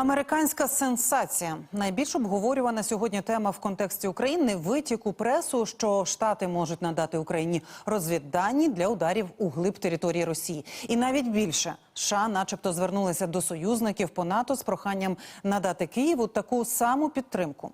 Американська сенсація. Найбільш обговорювана сьогодні тема в контексті України витік у пресу, що штати можуть надати Україні розвіддані для ударів у глиб території Росії, і навіть більше США, начебто, звернулися до союзників по НАТО з проханням надати Києву таку саму підтримку.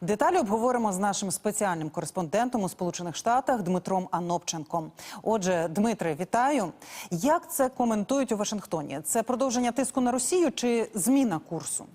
Деталі обговоримо з нашим спеціальним кореспондентом у Сполучених Штатах Дмитром Анопченком. Отже, Дмитре, вітаю. Як це коментують у Вашингтоні? Це продовження тиску на Росію чи зміна курсу?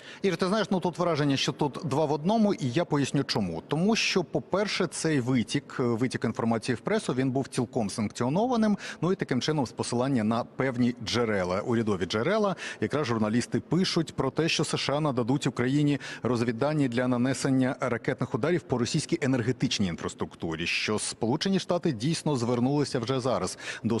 Ір, ти знаєш, ну тут враження, що тут два в одному, і я поясню, чому. Тому що, по-перше, цей витік, витік інформації в пресу, він був цілком санкціонованим. Ну і таким чином з посилання на певні джерела, урядові джерела. Якраз журналісти пишуть про те, що США нададуть Україні розвіддані для нанесення ракетних ударів по російській енергетичній інфраструктурі. Що Сполучені Штати дійсно звернулися вже зараз до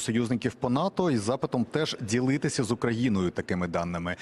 союзників по НАТО із запитом теж ділитися з Україною такими даними.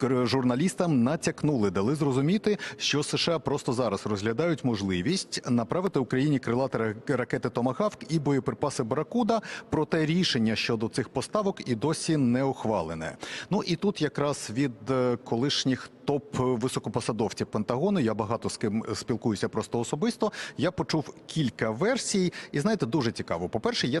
Журналістам натякнули, дали зрозуміти, що США просто зараз розглядають можливість направити Україні крилати ра- ракети Томагавк і боєприпаси Баракуда. Проте рішення щодо цих поставок і досі не ухвалене. Ну і тут якраз від е, колишніх топ високопосадовців Пентагону. Я багато з ким спілкуюся просто особисто. Я почув кілька версій, і знаєте, дуже цікаво. По перше, є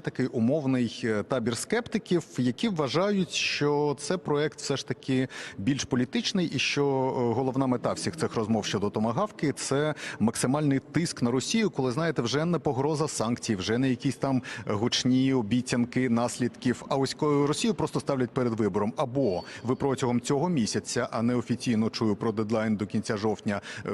такий умовний е, табір скептиків, які вважають, що це проект все ж таки більш політичний, і що е, головна мета всіх цих розмов щодо томагавки це максимальний тиск на Росію, коли знаєте, вже не погроза санкцій, вже не якісь там гучні обіцянки наслідків. А ось Росію просто ставлять перед вибором або ви протягом цього місяця, а не офіційно чую про дедлайн до кінця жовтня. е,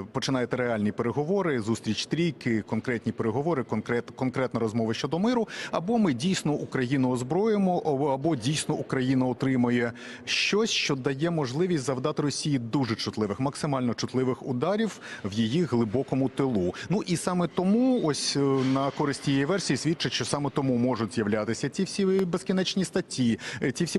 Починаєте реальні переговори, зустріч трійки, конкретні переговори, конкрет, конкретна розмова щодо миру. Або ми дійсно Україну озброїмо, або, дійсно Україна отримує щось, що дає можливість завдати Росії дуже чутливих, максимально чутливих ударів в її глибокому тилу. Ну і саме тому, ось е, на користь тієї версії свідчить, що саме тому можуть з'являтися ті всі безкінечні статті, е, ті всі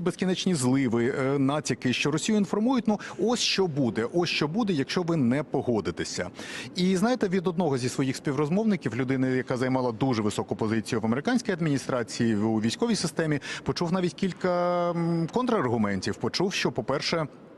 безкінечні зливи, е, натяки, що Росію інформують. Ну ось що буде, ось що буде, якщо ви не погодитеся. І знаєте, від одного зі своїх співрозмовників, людини, яка займала дуже високу позицію в американській адміністрації у військовій системі, почув навіть кілька контраргументів. Почув, що, по-перше. Е,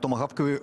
Томагавки е,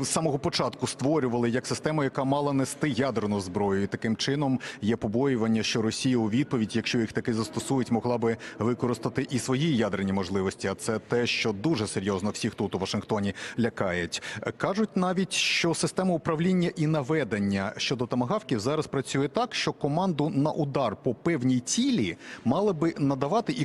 з самого початку створювали як систему, яка мала нести ядерну зброю. І таким чином є побоювання, що Росія у відповідь, якщо їх таки застосують, могла би використати і свої ядерні можливості. А це те, що дуже серйозно всіх тут у Вашингтоні лякають. Е, Кажуть навіть, що система управління і наведення щодо томагавків зараз працює так, що команду на удар по певній цілі мали би надавати і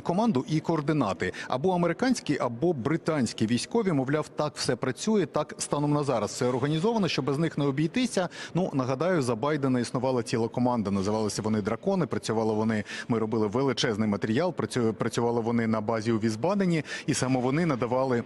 команду, і координати або американські, або британські військові. Мовляв, так все працює. Так станом на зараз все організовано, що без них не обійтися. Ну нагадаю, за Байдена існувала ціла команда. Називалися вони дракони. Працювали вони. Ми робили величезний матеріал. Працювали вони на базі у Візбадені, і саме вони надавали.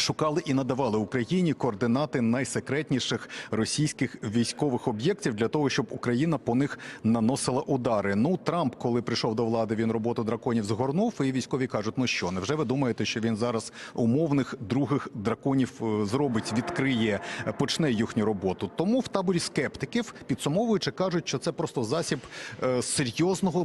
Шукали і надавали Україні координати найсекретніших російських військових об'єктів для того, щоб Україна по них наносила удари. Ну Трамп, коли прийшов до влади, він роботу драконів згорнув. І військові кажуть: ну що, невже ви думаєте, що він зараз умовних других драконів е, зробить, відкриє, почне їхню роботу? Тому в таборі скептиків підсумовуючи, кажуть, що це просто засіб е, серйозного,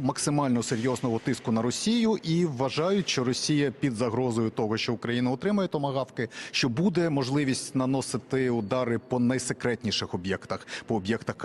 максимально серйозного тиску на Росію, і вважають, що Росія під загрозою того, що Україна отримає томагавки, що буде можливість наносити удари по найсекретніших об'єктах, по об'єктах,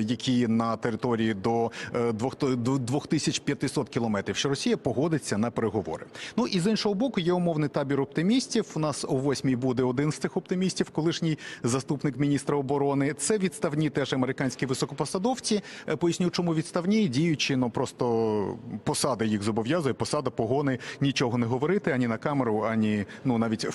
які на території до е, двох до 2500 кілометрів, що Росія погодиться на переговори. Ну і з іншого боку, є умовний табір оптимістів. У нас о восьмій буде один з цих оптимістів, колишній заступник міністра оборони. Це відставні теж американські високопосадовці. Е, Поясню, чому відставні діючі, ну просто посада їх зобов'язує, посада погони нічого не говорити ані на камеру, ані ну навіть в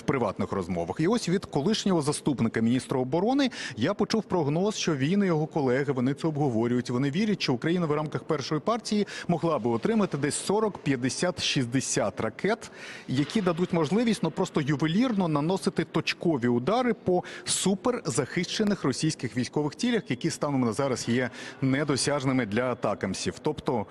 приватних розмовах. І ось від колишнього заступника міністра оборони я почув прогноз, що він і його колеги вони це обговорюють. Вони вірять, що Україна в рамках першої партії могла би отримати десь 40, 50, 60 ракет, які дадуть можливість ну просто ювелірно наносити точкові удари по суперзахищених російських військових цілях, які станом на зараз є недосяжними для атакамсів. Тобто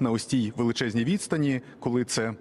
на ось тій величезній відстані, коли це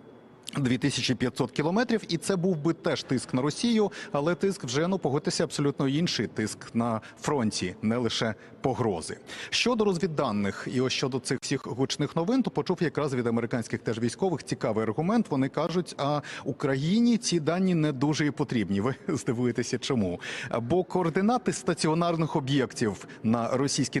2500 кілометрів, і це був би теж тиск на Росію, але тиск вже ну погодьтеся абсолютно інший тиск на фронті, не лише погрози. Щодо розвідданих, і ось щодо цих всіх гучних новин, то почув якраз від американських теж військових цікавий аргумент. Вони кажуть, а Україні ці дані не дуже і потрібні. Ви здивуєтеся, чому? Бо координати стаціонарних об'єктів на російській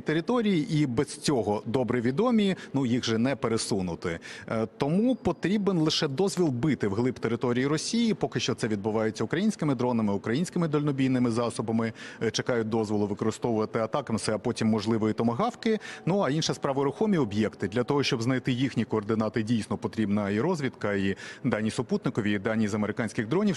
території і без цього добре відомі. Ну їх же не пересунути. Е, Тому потрібен лише дозвіл бити вглиб території Росії. Поки що це відбувається українськими дронами, українськими дальнобійними засобами. Е, Чекають дозволу використовувати атакамси, а потім можливо і томагавки. Ну а інша справа рухомі об'єкти для того, щоб знайти їхні координати, дійсно потрібна і розвідка, і дані супутникові, і дані з американських дронів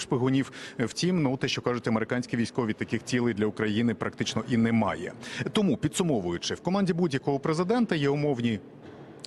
шпигунів. Е, Втім, ну те, що кажуть американські військові, таких цілей для України практично і немає. Тому підсумовуючи, в команді будь-якого президента є умовні.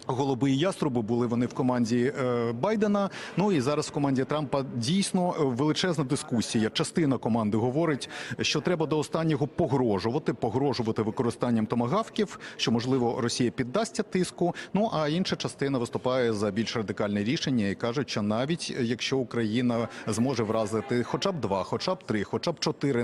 Голуби і яструби були вони в команді е, Байдена. Ну і зараз в команді Трампа дійсно е, величезна дискусія. Частина команди говорить, що треба до останнього погрожувати, погрожувати використанням томагавків, що можливо Росія піддасться тиску. Ну а інша частина виступає за більш радикальне рішення і кажуть, що навіть е, якщо Україна зможе вразити хоча б два, хоча б три, хоча б чотири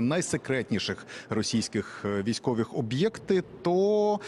найсекретніших російських військових об'єкти, то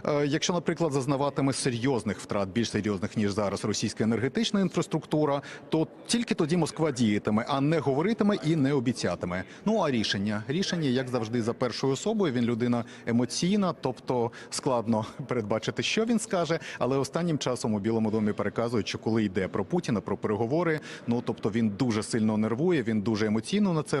якщо, наприклад, зазнаватиме серйозних втрат, більш серйозних ніж зараз російська енергетична інфраструктура, то тільки тоді Москва діятиме, а не говоритиме і не обіцятиме. Ну а рішення рішення, як завжди, за першою особою. Він людина емоційна, тобто складно передбачити, що він скаже. Але останнім часом у Білому домі переказують, що коли йде про Путіна, про переговори, ну тобто він дуже сильно нервує, він дуже емоційно на це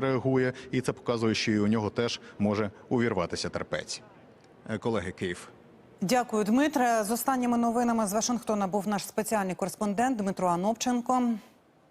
реагує, і це показує, що і у нього теж може увірватися терпець. Е, Колеги, Київ. Дякую, Дмитре. З останніми новинами з Вашингтона був наш спеціальний кореспондент Дмитро Анопченко.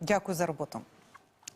Дякую за роботу.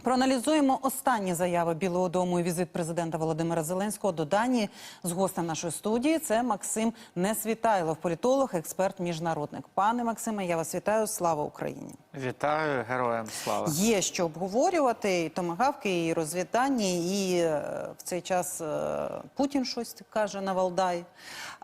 Проаналізуємо останні заяви Білого Дому і візит президента Володимира Зеленського до Данії з гостем нашої студії. Це Максим Несвітайлов, політолог, експерт, міжнародник. Пане Максиме, я вас вітаю. Слава Україні! Вітаю героям слава. Є що обговорювати і томагавки, і розвіддані, і е, в цей час е, Путін щось каже на Валдай.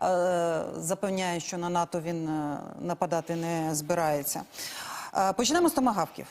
Е, запевняє, що на НАТО він нападати не збирається. Почнемо з томагавків.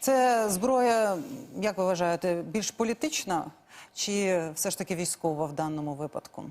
Це зброя, як ви вважаєте, більш політична чи все ж таки військова в даному випадку?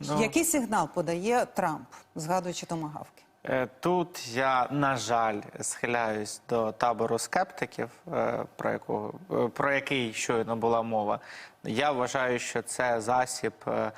Ну- Який сигнал подає Трамп, згадуючи томагавки? Е, Тут я, на жаль, схиляюсь до табору скептиків, е, про, якого, е, про який щойно була мова. Я вважаю, що це засіб е,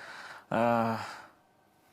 е,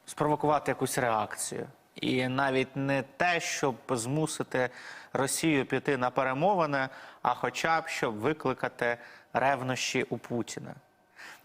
спровокувати якусь реакцію. І навіть не те, щоб змусити Росію піти на перемовини, а хоча б щоб викликати ревнощі у Путіна.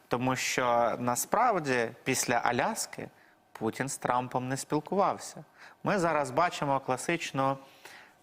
Тому що насправді після Аляски Путін з Трампом не спілкувався. Ми зараз бачимо класичну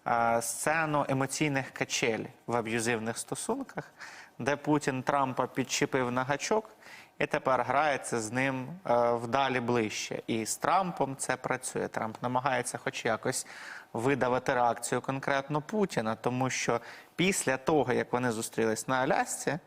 е, сцену емоційних качель в аб'юзивних стосунках, де Путін Трампа підчепив на гачок і тепер грається з ним е, вдалі ближче. І з Трампом це працює. Трамп намагається хоч якось видавати реакцію конкретно Путіна, тому що після того, як вони зустрілись на Алясці,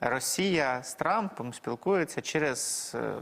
Росія з Трампом спілкується через е,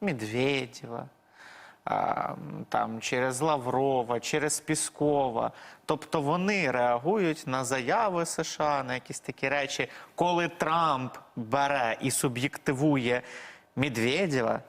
Медведєва, там, через Лаврова, через Піскова. Тобто вони реагують на заяви США, на якісь такі речі. Коли Трамп бере і суб'єктивує Медведєва,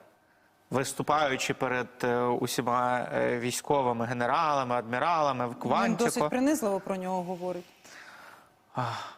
виступаючи перед е, усіма е, військовими генералами, адміралами в Він досить принизливо про нього говорить.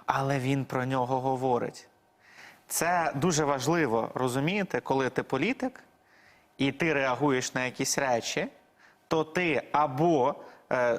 Але він про нього говорить. Це дуже важливо розуміти, коли ти політик і ти реагуєш на якісь речі, то ти або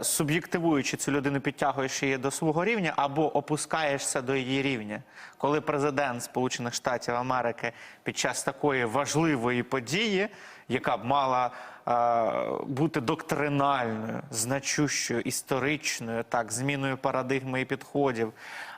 суб'єктивуючи цю людину, підтягуєш її до свого рівня, або опускаєшся до її рівня. Коли президент Сполучених Штатів Америки під час такої важливої події, яка б мала е, бути доктринальною, значущою, історичною, так, зміною парадигми і підходів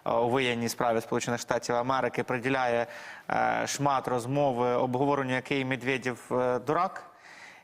е, у воєнній справі Сполучених Штатів Америки, приділяє е, шмат розмови обговоренню, який Медведєв е, дурак,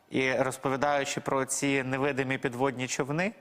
і розповідаючи про ці невидимі підводні човни,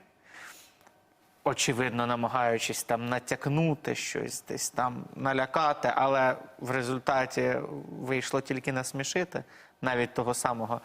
очевидно, намагаючись там натякнути щось, десь там налякати, але в результаті вийшло тільки насмішити навіть того самого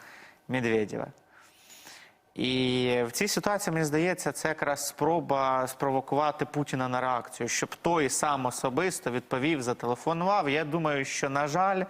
Медведєва. І в цій ситуації, мені здається, це якраз спроба спровокувати Путіна на реакцію, щоб той сам особисто відповів, зателефонував. Я думаю, що, на жаль,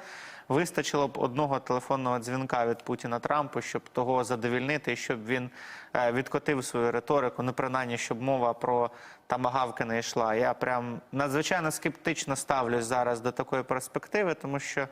вистачило б одного телефонного дзвінка від Путіна Трампу, щоб того задовільнити, щоб він е, відкотив свою риторику, ну принаймні, щоб мова про тамагавки не йшла. Я прям надзвичайно скептично ставлюсь зараз до такої перспективи, тому що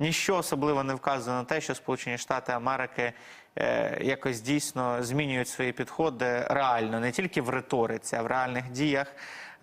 ніщо особливо не вказує на те, що Сполучені Штати Америки е, якось дійсно змінюють свої підходи реально, не тільки в риториці, а в реальних діях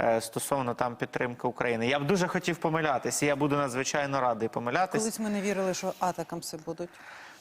е, стосовно там підтримки України. Я б дуже хотів помилятися. Я буду надзвичайно радий помилятися. Колись ми не вірили, що атакам все будуть.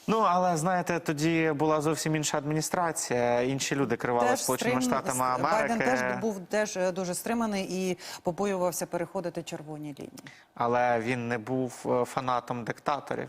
Ну але знаєте, тоді була зовсім інша адміністрація. Інші люди керували Сполученими стрим- Штатами Америки. Байден теж був теж е, дуже стриманий і побоювався переходити червоні лінії. Але він не був е, фанатом диктаторів.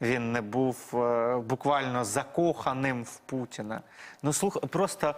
Він не був е, буквально закоханим в Путіна. Ну слух, просто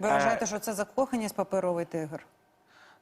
Ви вважаєте, що це закоханість паперовий тигр?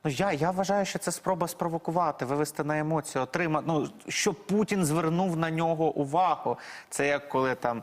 Ну я, я вважаю, що це спроба спровокувати, вивести на емоцію, отримати, ну щоб Путін звернув на нього увагу. Це як коли там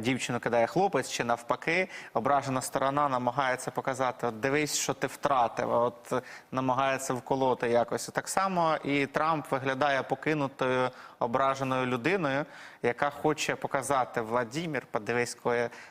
дівчину кидає хлопець, чи навпаки, ображена сторона намагається показати: от дивись, що ти втратив. От е, намагається вколоти якось. Так само і Трамп виглядає покинутою ображеною людиною, яка хоче показати Владімір, подивись,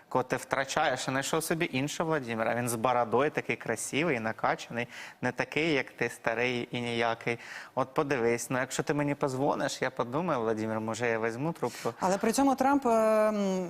кого, ти втрачаєш. І знайшов собі іншого Владіміра. Він з бородою такий красивий, накачаний, не такий, як ти старий і ніякий. От подивись, ну якщо ти мені позвониш, я подумаю, Владимир, може я візьму трубку. Але при цьому Трамп е, м, е,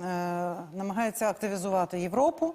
намагається активізувати Європу,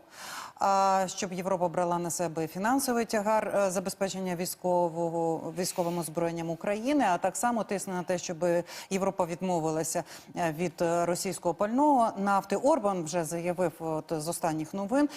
щоб Європа брала на себе фінансовий тягар е, забезпечення військового військовим озброєнням України, а так само тисне на те, щоб Європа відмовилася е, від е, російського пального нафти. Орбан вже заявив от, з останніх новин.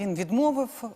Він відмовив е,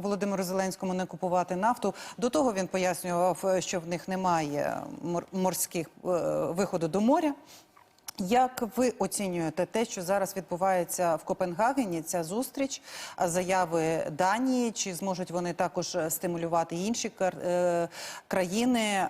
Володимиру Зеленському не купувати нафту. До того він пояснював, е, що в них немає мор- морських е, виходу до моря. Як ви оцінюєте те, що зараз відбувається в Копенгагені? Ця зустріч, заяви Данії? Чи зможуть вони також е, стимулювати інші е, країни е,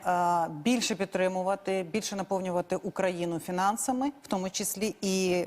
більше підтримувати, більше наповнювати Україну фінансами, в тому числі і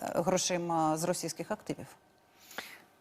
грошима з російських активів?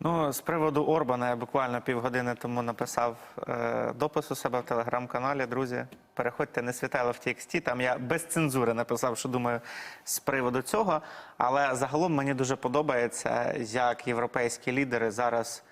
Ну, з приводу Орбана я буквально півгодини тому написав е, допис у себе в телеграм-каналі. Друзі, переходьте не світало в TXT. Там я без цензури написав, що думаю з приводу цього. Але загалом мені дуже подобається, як європейські лідери зараз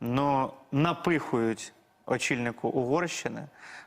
ну, напихують очільнику Угорщини.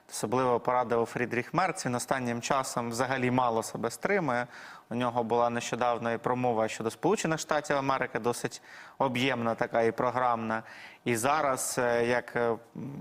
Особливо порадив Фрідріх Мерц. Він останнім часом взагалі мало себе стримує. У нього була нещодавно і промова щодо Сполучених Штатів Америки, досить об'ємна така і програмна. І зараз, е, як е,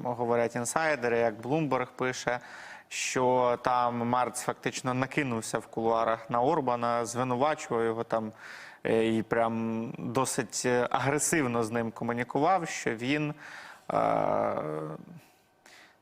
говорять інсайдери, як Блумберг пише, що там Мерц фактично накинувся в кулуарах на Орбана, звинувачував його там е, і прям досить агресивно з ним комунікував, що він.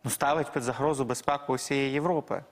Ну, ставить під загрозу безпеку усієї Європи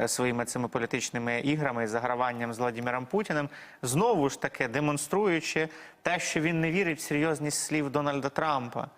е, своїми цими політичними іграми і заграванням з Владимиром Путіним, знову ж таки демонструючи те, що він не вірить в серйозність слів Дональда Трампа.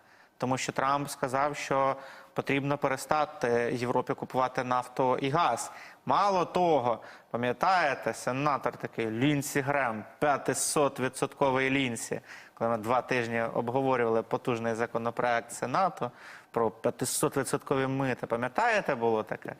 Тому що Трамп сказав, що потрібно перестати Європі купувати нафту і газ. Мало того, пам'ятаєте, сенатор такий Лінсі Грем, 500-відсотковий Лінсі, коли ми два тижні обговорювали потужний законопроект Сенату про 500-відсоткові мити. Пам'ятаєте, було таке?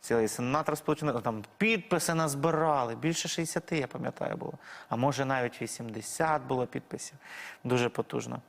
Цілий сенатор Сполучених там підписи назбирали. Більше 60, я пам'ятаю, було. А може навіть 80 було підписів. Дуже потужно.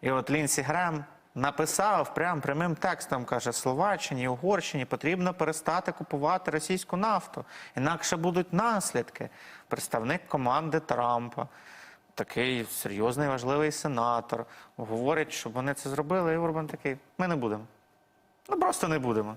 І от Лінсі Грем написав прям прямим текстом, каже, Словаччині, Угорщині потрібно перестати купувати російську нафту. Інакше будуть наслідки. Представник команди Трампа, такий серйозний важливий сенатор, говорить, щоб вони це зробили. І Урбан такий: ми не будемо. Ну просто не будемо.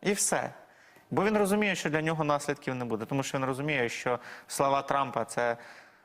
І все. Бо він розуміє, що для нього наслідків не буде, тому що він розуміє, що слова Трампа це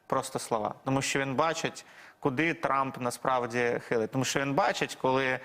просто слова. Тому що він бачить, куди Трамп насправді хилить. Тому що він бачить, коли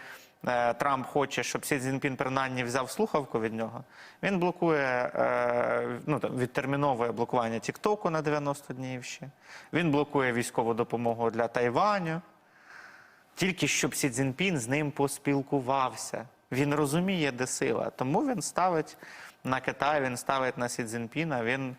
е, Трамп хоче, щоб Сі Цзіньпін принаймні взяв слухавку від нього, він блокує, е, ну, там, відтерміновує блокування Тіктоку на 90 днів ще. Він блокує військову допомогу для Тайваню. Тільки щоб Сі Цзіньпін з ним поспілкувався. Він розуміє, де сила. Тому він ставить на Китай, він ставить на Сі Цзіньпіна, він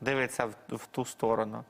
дивиться в, в ту сторону.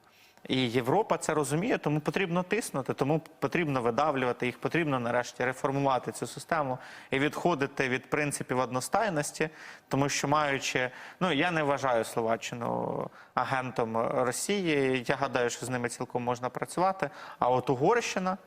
І Європа це розуміє, тому потрібно тиснути, тому потрібно видавлювати їх, потрібно нарешті реформувати цю систему і відходити від принципів одностайності, тому що маючи, ну я не вважаю Словаччину агентом Росії. Я гадаю, що з ними цілком можна працювати. А от Угорщина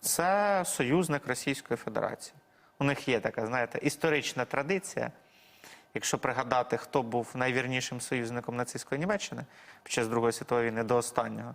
це союзник Російської Федерації. У них є така, знаєте, історична традиція. Якщо пригадати, хто був найвірнішим союзником нацистської Німеччини під час Другої світової війни до останнього,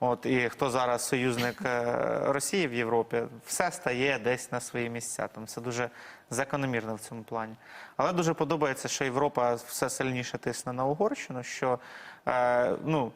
от і хто зараз союзник е, Росії в Європі, все стає десь на свої місця. Там це дуже закономірно в цьому плані. Але дуже подобається, що Європа все сильніше тисне на Угорщину, що е, ну.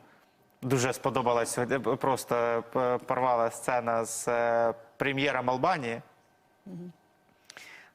Дуже сподобалась просто е, порвала сцена з е, прем'єром Албанії.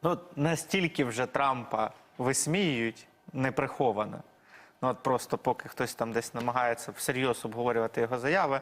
Ну, настільки вже Трампа висміюють неприховано. Ну, от просто поки хтось там десь намагається всерйоз обговорювати його заяви.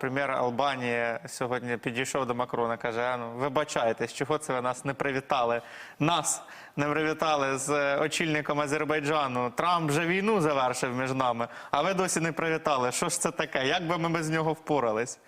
Прем'єр Албанії сьогодні підійшов до Макрона, каже: ну, вибачайтесь, чого це ви нас не привітали? Нас не привітали з е, очільником Азербайджану. Трамп вже війну завершив між нами, а ви досі не привітали. Що ж це таке? Як би ми без нього впорались?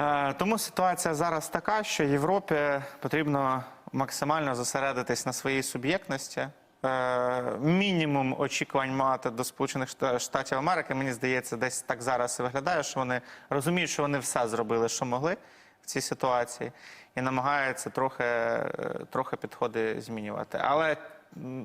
Е, Тому ситуація зараз така, що Європі потрібно максимально зосередитись на своїй суб'єктності. Е, Мінімум очікувань мати до Сполучених Шта- Штатів Америки. Мені здається, десь так зараз і виглядає, що вони розуміють, що вони все зробили, що могли в цій ситуації, і намагаються трохи, е, трохи підходи змінювати. Але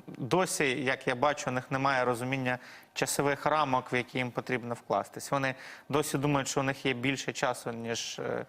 досі, як я бачу, у них немає розуміння часових рамок, в які їм потрібно вкластись. Вони досі думають, що у них є більше часу, ніж е,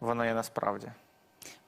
воно є насправді.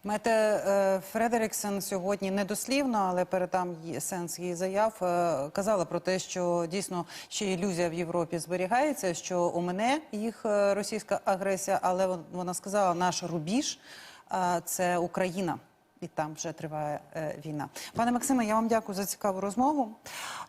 Мете е, Фредеріксен сьогодні недослівно, але передам сенс її заяв. е, Казала про те, що дійсно ще ілюзія в Європі зберігається, що у мене їх е, російська агресія, але вона сказала, наш рубіж це Україна. І там вже триває е, війна. Пане Максиме, я вам дякую за цікаву розмову.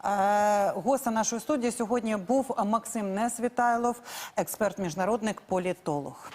Е, гостем нашої студії сьогодні був Максим Несвітайлов, експерт, міжнародник, політолог.